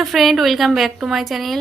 Hello friend welcome back to my channel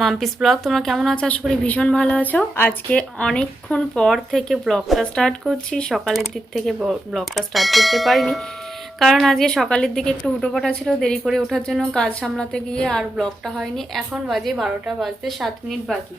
Mampi's blog তোমরা কেমন আছো? আশা করি ভীষণ ভালো আছো। আজকে অনেকক্ষণ পর থেকে ব্লগটা স্টার্ট করছি। সকালের দিক থেকে ব্লগটা স্টার্ট করতে পারিনি। কারণ আজকে সকালের দিকে একটু হুটোপাটা ছিল, দেরি করে ওঠার জন্য কাজ সামলাতে গিয়ে আর ব্লগটা হয়নি। এখন বাজে বারোটা বাজতে সাত মিনিট বাকি।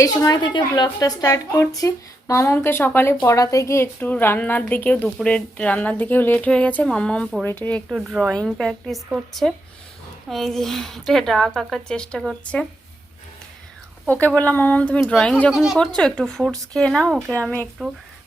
এই সময় থেকে ব্লগটা স্টার্ট করছি। মামামকে সকালে পড়াতে গিয়ে একটু রান্নার দিকেও, দুপুরের রান্নার দিকেও লেট হয়ে গেছে। মামাম পড়ে একটু ড্রয়িং প্র্যাকটিস করছে। এই যে এটা ডাক আঁকার চেষ্টা করছে। ওকে বললাম, মামাম, তুমি ড্রয়িং যখন করছ, একটু ফ্রুটস খেয়ে নাও। ওকে আমি একটু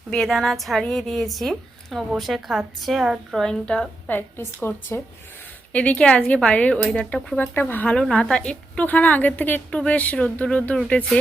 বেদানা ছাড়িয়ে দিয়েছি। ও বসে খাচ্ছে আর ড্রয়িংটা প্র্যাকটিস করছে। এদিকে আজকে বাইরের ওয়েদারটা খুব একটা ভালো না। তা একটুখানি আগের থেকে একটু বেশ রোদ্দুর রোদ্দুর উঠেছে।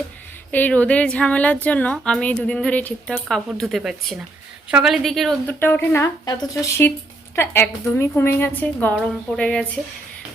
এই রোদের ঝামেলার জন্য আমি এই দুদিন ধরে ঠিকঠাক কাপড় ধুতে পারছি না। সকালের দিকে রোদ্দুরটা ওঠে না, অথচ শীতটা একদমই কমে গেছে, গরম পড়ে গেছে।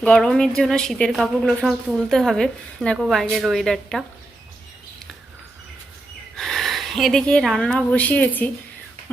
গরমের জন্য শীতের কাপড়গুলো সব তুলতে হবে। দেখো বাইরের ওয়েদারটা এদিকে রান্না বসিয়েছি।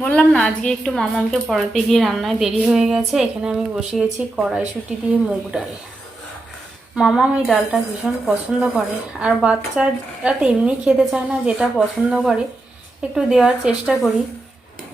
বললাম না, আজকে একটু মামামকে পড়াতে গিয়ে রান্নায় দেরি হয়ে গেছে, এখানে আমি বসিয়েছি কড়াইশুটি দিয়ে মুগ ডাল। মামাম এই ডালটা ভীষণ পছন্দ করে। আর বাচ্চারা তো এমনি খেতে চায় না যেটা পছন্দ করে। একটু দেওয়ার চেষ্টা করি।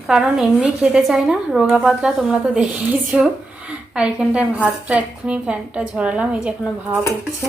কারণ এমনি খেতে চায় না, রোগা পাতলা তোমরা তো দেখেইছো। আর এখানটায় ভাতটা এক্ষুনি ফ্যানটা ঝরালাম, এই যে এখনও ভাব উঠছে।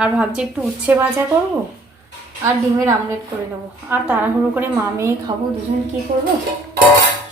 আর ভাবছি একটু উচ্ছে ভাজা করব আর ডিমের আমলেট করে নেব। আর তাড়াহুড়ো করে মা মেয়ে খাব, দুজন কী করব?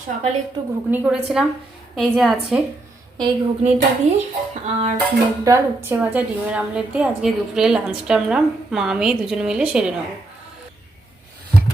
সকালে একটু ঘুগনি করেছিলাম, এই যে আছে। এই ঘুগনিটা দিয়ে আর মুগ ডাল, উচ্ছে ভাজা, ডিমের আমলেট দিয়ে আজকে দুপুরে লাঞ্চটা আমরা মা মেয়ে দুজন মিলে সেরে নেব।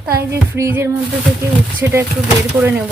তাই যে ফ্রিজের মধ্যে থেকে উচ্ছেটা একটু বের করে নেব।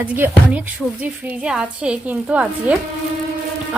আজকে অনেক সবজি ফ্রিজে আছে, কিন্তু আজকে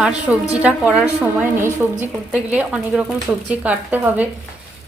আর সবজিটা করার সময় নেই। সবজি করতে গেলে অনেক রকম সবজি কাটতে হবে,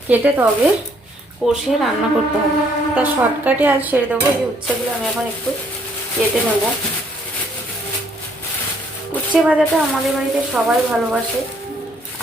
কেটে তবে কষে রান্না করতে হবে। তা শর্টকাটে আজ সেরে দেবো, এই উচ্ছেগুলো আমি এখন একটু কেটে নেব। উচ্ছে ভাজাটা আমাদের বাড়িতে সবাই ভালোবাসে।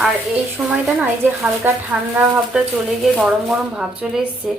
আর এই সময়টা না, এই যে হালকা ঠান্ডা ভাবটা চলে গিয়ে গরম গরম ভাব চলে এসছে,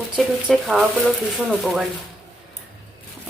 উচ্ছে টুচ্ছে খাওয়াগুলো ভীষণ উপকারী।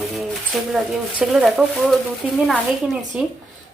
এই যে উচ্ছেগুলো আগে উচ্ছেগুলো দেখো পুরো দু, তিন দিন আগে কিনেছি,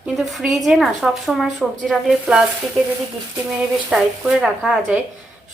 কিন্তু ফ্রিজে না সব সময় সবজি রাখলে প্লাস্টিকে যদি গিফটি মেরে বেশ টাইট করে রাখা যায়,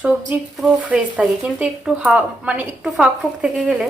সবজি পুরো ফ্রেশ থাকে। কিন্তু একটু হাওয়া মানে একটু ফাঁক ফুক থেকে গেলে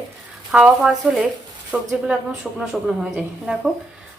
হাওয়া পাস হলে সবজিগুলো একদম শুকনো শুকনো হয়ে যায়। দেখো,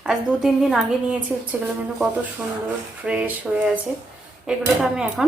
আজ দু, তিন দিন আগে নিয়েছি উচ্ছেগুলো কিন্তু কত সুন্দর ফ্রেশ হয়ে আছে। এগুলোকে আমি এখন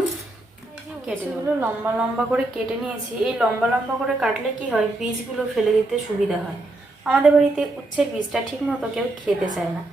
কেটে এগুলো লম্বা লম্বা করে কেটে নিয়েছি। এই লম্বা লম্বা করে কাটলে কি হয়? বীজগুলো ফেলে দিতে সুবিধা হয়। আমাদের বাড়িতে উচ্ছের বীজটা ঠিক মতো কেউ খেতে চায় না।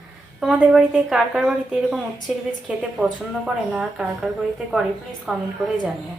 তোমাদের বাড়িতে কার কার বাড়িতে এরকম উচ্ছের বীজ খেতে পছন্দ করে না আর কার কার বাড়িতে করে প্লিজ কমেন্ট করে জানিও।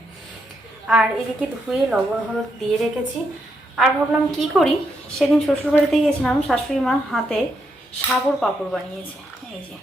আর এদিকে ধুয়ে লবণ, হলুদ দিয়ে রেখেছি। আর ভাবলাম কি করি? সেদিন শ্বশুর বাড়িতে গিয়েছিলাম শাশুড়ি মা হাতে সাবর পাঁপড় বানিয়েছে। এই যে।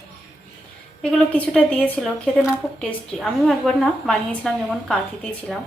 এগুলো কিছুটা দিয়েছিল, খেতে না খুব টেস্টি আমিও একবার না বানিয়েছিলাম, যখন কাঁথিতে ছিলাম,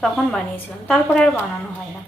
তখন বানিয়েছিলাম। তারপরে আর বানানো হয় না।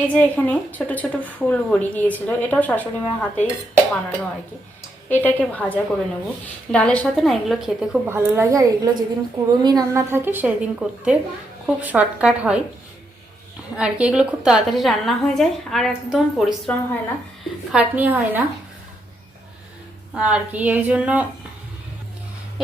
এই যে এখানে ছোট ছোট ফুল বড়ি দিয়েছিল, এটাও শাশুড়ি মায়ের হাতেই বানানো আর কি। এটাকে ভাজা করে নেব। ডালের সাথে না এগুলো খেতে খুব ভালো লাগে, আর এগুলো যেদিন কুড়মি রান্না থাকে সেদিন করতে খুব শর্টকাট হয়। আর কি এগুলো খুব তাড়াতাড়ি রান্না হয়ে যায়, আর একদম পরিশ্রম হয় না, খাটনি হয় না। আর কি, এই জন্য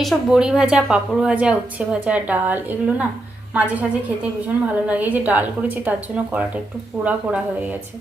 এইসব বড়ি ভাজা, পাঁপড় ভাজা, উচ্ছে ভাজা, ডাল এগুলো না মাঝে সাঝে খেতে ভীষণ ভালো লাগে। যে ডাল করেছি, তার জন্য কড়াটা একটু পোড়া পোড়া হয়ে গেছে।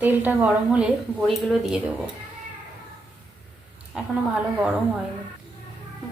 তেলটা গরম হলে বড়িগুলো দিয়ে দেবো। এখনও ভালো গরম হয়নি।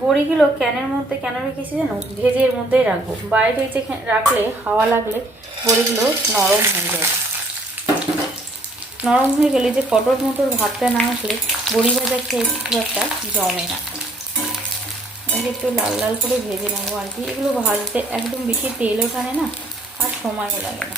বড়িগুলো ক্যানের মধ্যে, কেন রেখেছি জানো? ভেজে এর মধ্যেই রাখব। বাইরে যে রাখলে, হাওয়া লাগলে বড়িগুলো নরম হয়ে যায়। নরম হয়ে গেলে যে কটর মটর ভাতটা না আসলে বড়ি ভাজা খেয়ে খুব একটা জমে না। একটু লাল লাল করে ভেজে নেব আর কি। এগুলো ভাজতে একদম বেশি তেলও টানে না, আর সময়ও লাগে না।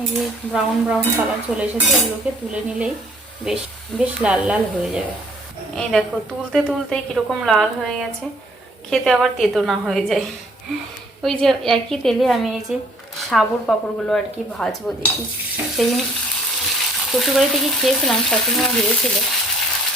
এই যে ব্রাউন ব্রাউন কালার চলে এসেছে, এগুলোকে তুলে নিলেই বেশ বেশ লাল লাল হয়ে যাবে। এই দেখো, তুলতে তুলতে কীরকম লাল হয়ে গেছে, খেতে আবার তেতো না হয়ে যায়। ওই যে একই তেলে আমি এই যে সাবুর পাঁপড়গুলো আর কি ভাজবো দেখি। সেদিন শ্বশুরবাড়ি থেকে খেয়েছিলাম শাশুড়িমা ভেবেছিল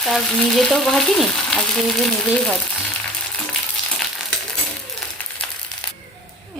তার নিজে তো ভাজিনি, আজকে নিজে নিজেই ভাজি।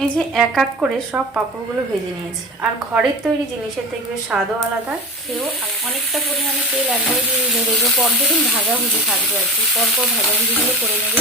এই যে এক এক করে সব পাঁপড়গুলো ভেজে নিয়েছি। আর ঘরের তৈরি জিনিসের থেকে স্বাদও আলাদা, খেয়েও অনেকটা পরিমাণে তেল একবারে দিয়ে দিয়ে দেবো পরদিন ভাজাভুজি থাকবে আর কি। পরপর ভাজাভুজিগুলো করে নেবে,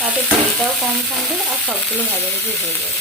তাতে তেলটাও কম থাকবে আর সবগুলো ভাজাভুজি হয়ে যাবে।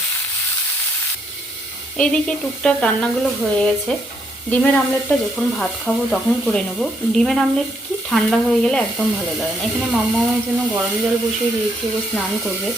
এইদিকে টুকটাক রান্নাগুলো হয়ে গেছে। ডিমের আমলেটটা যখন ভাত খাব তখন করে নেব। ডিমের আমলেট কি ঠান্ডা হয়ে গেলে একদম ভালো লাগে না। এখানে মাম্মামের জন্য গরম জল বসিয়ে দিয়েছি ও স্নান করবে।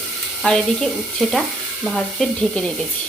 আর এদিকে উচ্ছেটা ভাজতে ঢেকে রেখেছি।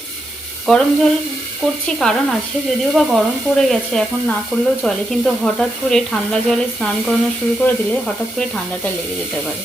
গরম জল করছি কারণ আছে, যদিও বা গরম পড়ে গেছে, এখন না করলেও চলে। কিন্তু হঠাৎ করে ঠান্ডা জলে স্নান করানো শুরু করে দিলে হঠাৎ করে ঠান্ডাটা লেগে যেতে পারে।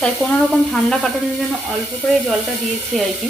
তাই কোনো রকম ঠান্ডা কাটানোর জন্য অল্প করে জলটা দিয়েছি আর কি।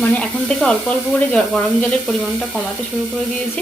মানে এখন থেকে অল্প অল্প করে গরম জলের পরিমাণটা কমাতে শুরু করে দিয়েছি।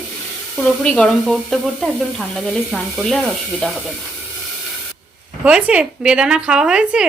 পুরোপুরি গরম পড়তে পড়তে একদম ঠান্ডা জলে স্নান করলে আর অসুবিধা হবে না। হয়েছে? বেদানা খাওয়া হয়েছে?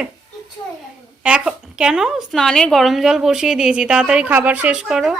এখন কেন? স্নানের গরম জল বসিয়ে দিয়েছি। তাড়াতাড়ি খাবার শেষ করো।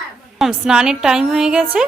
স্নানের টাইম হয়ে গেছে।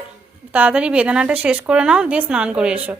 তাড়াতাড়ি বেদানাটা শেষ করে নাও দিয়ে স্নান করে এসো।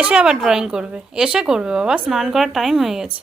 এসে আবার ড্রয়িং করবে। এসে করবে বাবা স্নান করার টাইম হয়ে গেছে।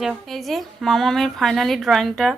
যাও এই যে মামামের ফাইনালি ড্রয়িংটা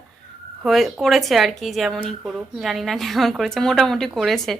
হয়ে করেছে আর কি যেমনই করুক। জানি না কেমন করেছে মোটামুটি করেছে।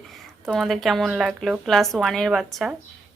তোমাদের কেমন লাগল? ক্লাস ওয়ানের বাচ্চা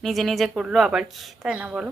নিজে নিজে করল আবার কি? তাই না বলো?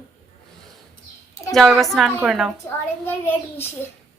যাও এবার স্নান করে নাও।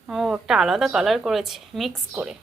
ও একটা আলাদা কালার করেছে মিক্স করে।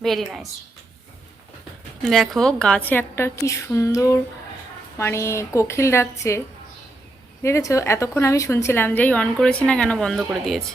ভেরি নাইস দেখো গাছে একটা কি সুন্দর মানে কোকিল ডাকছে। দেখেছ? এতক্ষণ আমি শুনছিলাম যেই অন করেছি না কেন বন্ধ করে দিয়েছে।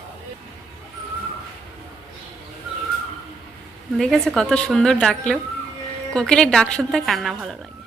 দেখেছ কত সুন্দর ডাকলেও কোকিলের ডাক শুনতে কান্না ভালো লাগে?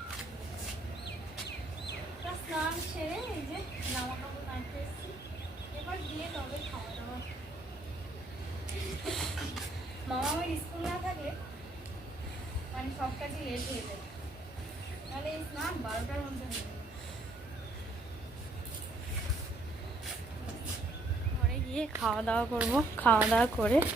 মানে গিয়ে খাওয়া দাওয়া করব খাওয়া দাওয়া করে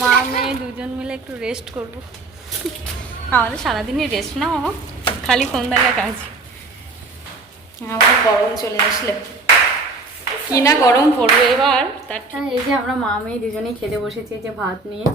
মা মেয়ে দুজন মিলে একটু রেস্ট করব। আমাদের সারাদিনই রেস্ট না ও খালি ফোন দেখা কাজ আমার গরম চলে আসলে। কি না গরম পড়বে এবার? তার এই যে আমরা মা মেয়ে দুজনেই খেতে বসেছি যে ভাত নিয়ে।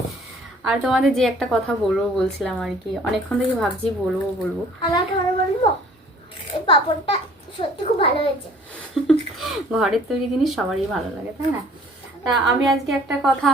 আর তোমাদের যে একটা কথা বলব বলছিলাম আর কি অনেকক্ষণ থেকে ভাবছি বলব বলব? এই পাপড়টা সত্যি খুব ভালো হয়েছে। ঘরের তৈরি জিনিস সবারই ভালো লাগে তাই না? তা আমি আজকে একটা কথা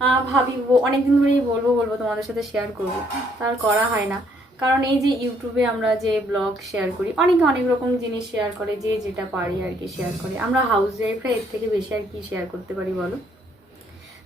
ভাবি অনেকদিন ধরেই বলব বলব তোমাদের সাথে শেয়ার করব। তার করা হয় না। কারণ এই যে ইউটিউবে আমরা যে ব্লগ শেয়ার করি, অনেকে অনেক রকম জিনিস শেয়ার করে, যে যেটা পারি আর কি শেয়ার করে। আমরা হাউস ওয়াইফরা এর থেকে বেশি আর কি শেয়ার করতে পারি, বলো?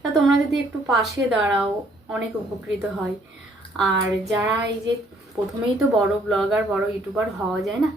তা তোমরা যদি একটু পাশে দাঁড়াও, অনেক উপকৃত হয়। আর যারা এই যে প্রথমেই তো বড় ব্লগার বড় ইউটিউবার হওয়া যায় না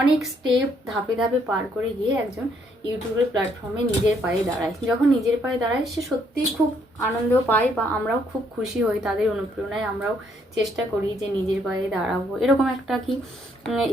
অনেক স্টেপ ধাপে ধাপে পার করে গিয়ে একজন ইউটিউবের প্ল্যাটফর্মে নিজের পায়ে দাঁড়ায়। যখন নিজের পায়ে দাঁড়ায় সে সত্যিই খুব আনন্দ পায় বা আমরাও খুব খুশি হই তাদের অনুপ্রেরণায়। আমরাও চেষ্টা করি যে নিজের পায়ে দাঁড়াবো। এরকম একটা কি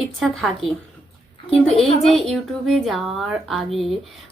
ইচ্ছা থাকে। কিন্তু এই যে ইউটিউবে যাওয়ার আগে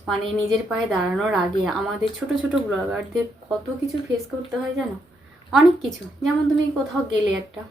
মানে নিজের পায়ে দাঁড়ানোর আগে আমাদের ছোট ছোট ব্লগারদের কত কিছু ফেস করতে হয় জানো? অনেক কিছু। যেমন তুমি কোথাও গেলে একটা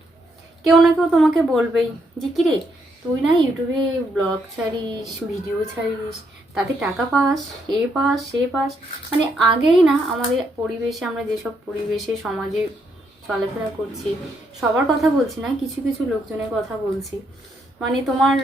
কেউ না কেউ তোমাকে বলবেই যে কিরে তুই না ইউটিউবে ব্লগ ছাড়িস, ভিডিও ছাড়িস, তাতে টাকা পাস, এ পাস, সে পাস। মানে আগেই না আমাদের পরিবেশে, আমরা যেসব পরিবেশে, সমাজে চলাফেরা করছি, সবার কথা বলছি না, কিছু কিছু লোকজনের কথা বলছি। মানে তোমার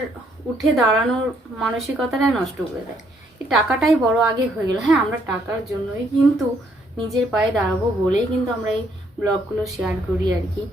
উঠে দাঁড়ানোর মানসিকতাটাই নষ্ট করে দেয়। এই টাকাটাই বড় আগে হয়ে গেল। হ্যাঁ আমরা টাকার জন্যই কিন্তু নিজের পায়ে দাঁড়াবো বলেই কিন্তু আমরা এই ব্লগগুলো শেয়ার করি আর কি।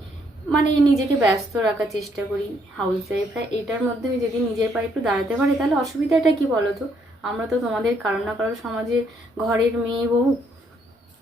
মানে নিজেকে ব্যস্ত রাখার চেষ্টা করি হাউস ওয়াইফরা এটার মধ্যে যদি নিজের পায়ে একটু দাঁড়াতে পারি, তাহলে অসুবিধাটা কি বলো তো আমরা তো তোমাদের কারও না কারও সমাজের ঘরের মেয়ে বউ,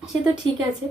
সে তো ঠিক আছে।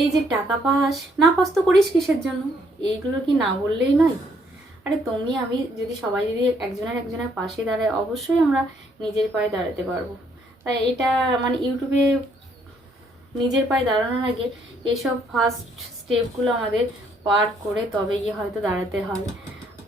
এই যে টাকা পাস, না পাস তো করিস কিসের জন্য? এইগুলো কি না বললেই নয়? আরে তুমি, আমি যদি সবাই যদি একজনের একজনের পাশে দাঁড়ায়, অবশ্যই আমরা নিজের পায়ে দাঁড়াতে পারব। তাই এটা মানে ইউটিউবে নিজের পায়ে দাঁড়ানোর আগে এইসব ফার্স্ট স্টেপগুলো আমাদের পার করে তবে গিয়ে হয়তো দাঁড়াতে হয়।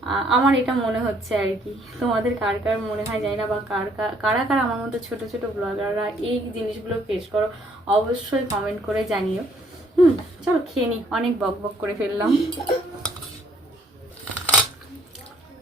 আমার এটা মনে হচ্ছে আর কি। তোমাদের কার কার মনে হয় জানি না বা কার কার- কারা কারা আমার মতো ছোট ছোট ব্লগাররা এই জিনিসগুলো ফেস করো, অবশ্যই কমেন্ট করে জানিও। হুম, চলো খেয়ে নি, অনেক বক বক করে ফেললাম।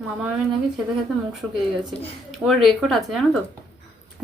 মামা মামি নাকি খেতে খেতে মুখ শুকিয়ে গেছে। ওর রেকর্ড আছে জানো তো?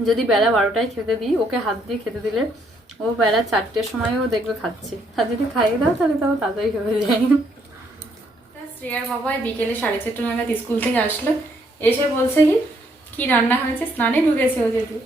যদি বেলা বারোটায় খেতে দিই, ওকে হাত দিয়ে খেতে দিলে ও বেলা চারটের সময়ও দেখবে খাচ্ছে। আর যদি খাইয়ে দাও তাহলে তো আবার তাড়াতাড়ি হয়ে যায়। শ্রেয়ার বাবা বিকেলে সাড়ে চারটে নাগাদ স্কুল থেকে আসলো। এসে বলছে কি কি রান্না হয়েছে? স্নানে ঢুকেছে ও যেহেতু।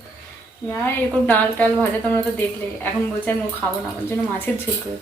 না এরকম ডাল টাল ভাজা তোমরা তো দেখলে। এখন বলছে আমি ও খাব না আমার জন্য মাছের ঝোল করে।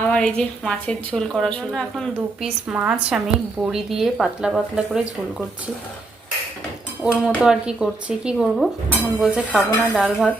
আমার এই যে মাছের ঝোল করার জন্য এখন দু পিস মাছ আমি বড়ি দিয়ে পাতলা পাতলা করে ঝোল করছি। ওর মতো আর কি করছি কি করব? এখন বলছে খাব না ডাল ভাত।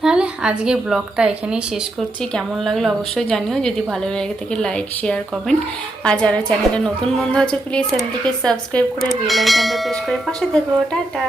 তাহলে আজকে ব্লগটা এখানেই শেষ করছি। কেমন লাগল অবশ্যই জানিও। যদি ভালো লাগে থেকে লাইক শেয়ার কমেন্ট আর যারা চ্যানেলটা নতুন বন্ধু আছে প্লিজ চ্যানেলটিকে সাবস্ক্রাইব করে বেল আইকনটা প্রেস করে পাশে থেকো। টাটা!